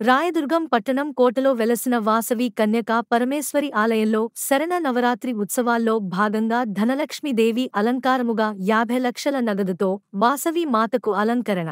రాయదుర్గం పట్టణం కోటలో వెలసిన వాసవి కన్యకా పరమేశ్వరి ఆలయంలో శరణ నవరాత్రి ఉత్సవాల్లో భాగంగా ధనలక్ష్మీదేవి అలంకారముగా యాభై లక్షల నగదుతో వాసవి మాతకు అలంకరణ.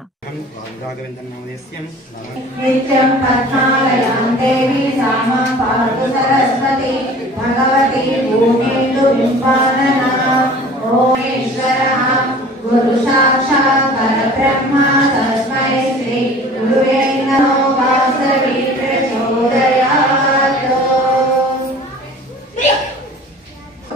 గురు సాక్షాత్ పరబ్రహ్మ తస్మై శ్రీ గురువే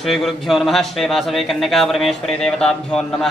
శ్రీ గురుభ్యో నమ. శ్రీ వాసవి కన్యకా పరమేశ్వరి దేవతాభ్యో నమ.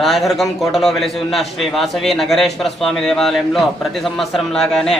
రాయదుర్గం కోటలో వెలిసి ఉన్న శ్రీ వాసవి నగరేశ్వర స్వామి దేవాలయంలో ప్రతి సంవత్సరం లాగానే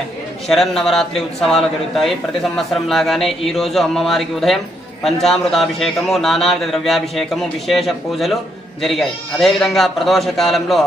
శరన్నవరాత్రి ఉత్సవాలు జరుగుతాయి. ప్రతి సంవత్సరం లాగానే ఈ రోజు అమ్మవారికి ఉదయం పంచామృతాభిషేకము నానావిధ ద్రవ్యాభిషేకము విశేష పూజలు జరిగాయి. అదేవిధంగా ప్రదోష కాలంలో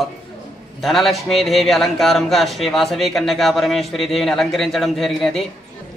ధనలక్ష్మీదేవి అలంకారంగా శ్రీ వాసవి కన్యకా పరమేశ్వరి దేవిని అలంకరించడం జరిగినది.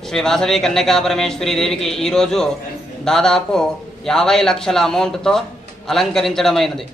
శ్రీ వాసవి కన్యకా పరమేశ్వరి దేవికి ఈరోజు దాదాపు యాభై లక్షల అమౌంట్తో అలంకరించడమైనది.